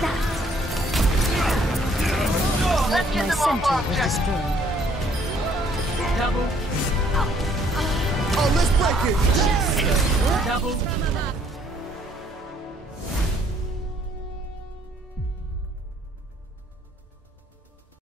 that. My center was destroyed. Double. Oh, let's break it. Double.